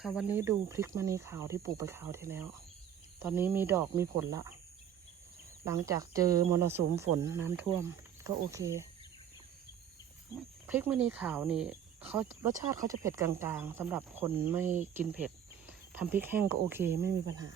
ค่ะวันนี้ดูพริกมณีขาวที่ปลูกไปคราวที่แล้ว ตอนนี้มีดอกมีผลละ หลังจากเจอมรสุมฝนน้ำท่วม ก็โอเค พริกมณีขาวนี่เขารสชาติเขาจะเผ็ดกลางๆสำหรับคนไม่กินเผ็ดทำพริกแห้งก็โอเคไม่มีปัญหา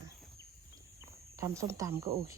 ทำส้มตำก็โอเค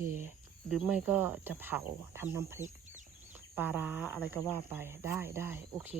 หรือไม่ก็จะเผาทำน้ำพริกปลาร้าอะไรก็ว่าไปได้ได้โอเค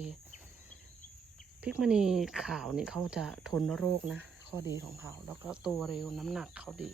พริกมณีขาวนี่เขาจะทนโรคนะ ข้อดีของเขา แล้วก็ตัวเร็วน้ำหนักเขาดี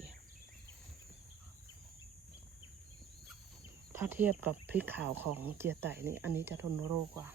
ถ้าเทียบกับพริกขาวของเจียไต่นี่ อันนี้จะทนโรคกว่า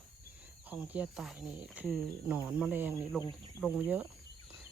ของเจียไต่นี่ คือหนอนแมลงนี่ลงลงเยอะ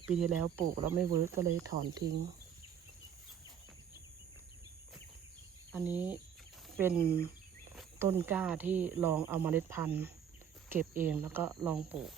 ปีที่แล้วปลูกแล้วไม่เวิร์กก็เลยถอนทิ้ง อันนี้เป็นต้นกล้าที่ลองเอาเมล็ดพันธุ์ เก็บเองแล้วก็ลองปลูก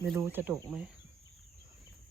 ไม่รู้จะดกไหม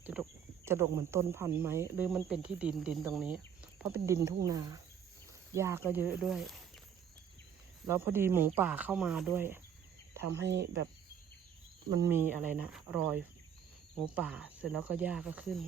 จะดก จะดกเหมือนต้นพันธุ์ไหม หรือมันเป็นที่ดินดินตรงนี้ เพราะเป็นดินทุ่งนา หญ้าก็เยอะด้วย แล้วพอดีหมูป่าเข้ามาด้วยทำให้แบบมันมีอะไรนะ รอยหมูป่า เสร็จแล้วก็หญ้าก็ขึ้น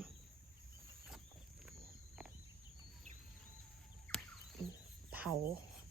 เผา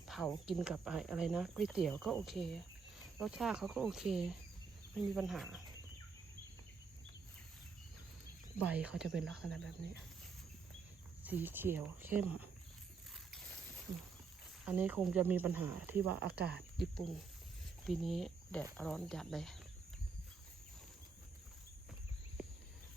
เผากินกับอะไรอะไรนะก๋วยเตี๋ยวก็โอเค รสชาติเขาก็โอเค ไม่มีปัญหา ใบเขาจะเป็นลักษณะแบบนี้ สีเขียวเข้ม อันนี้คงจะมีปัญหาที่ว่าอากาศญี่ปุ่นปีนี้แดดร้อนจัดเลย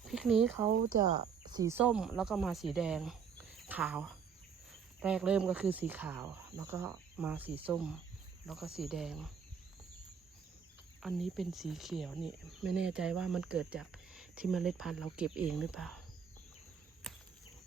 พริกนี้เขาจะสีส้มแล้วก็มาสีแดงขาว แรกเริ่มก็คือสีขาว แล้วก็มาสีส้ม แล้วก็สีแดง อันนี้เป็นสีเขียวนี่ ไม่แน่ใจว่ามันเกิดจาก ที่เมล็ดพันธุ์เราเก็บเองหรือเปล่า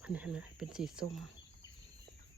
อันนี้เห็นไหมเป็นสีส้ม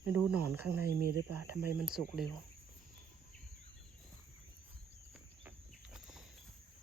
ไม่รู้หนอนข้างในมีหรือเปล่าทำไมมันสุกเร็ว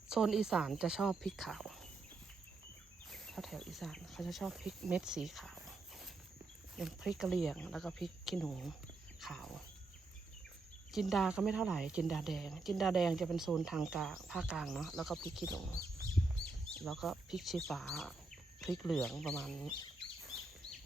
โซนอีสานจะชอบพริกขาวถ้าแถวอีสานเขาจะชอบพริกเม็ดสีขาวอย่างพริกกะเหรี่ยง แล้วก็พริกขี้หนูขาว จินดาก็ไม่เท่าไหร่ จินดาแดง จินดาแดงจะเป็นโซนทางกลางภาคกลางเนาะแล้วก็พริกขี้หนู แล้วก็พริกชี้ฟ้าพริกเหลืองประมาณนี้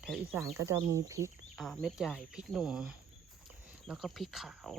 แถวอีสานก็จะมีพริกเม็ดใหญ่พริกหนุ่ม แล้วก็พริกขาว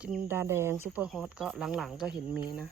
จินดาแดงซูเปอร์ฮอตก็หลังๆก็เห็นมีนะ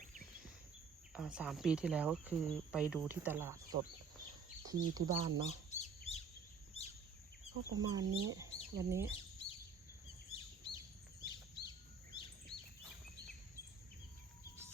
สามปีที่แล้วคือไปดูที่ตลาดสดที่ที่บ้านเนาะก็ประมาณนี้วันนี้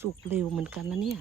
สุกเร็วเหมือนกันนะเนี่ย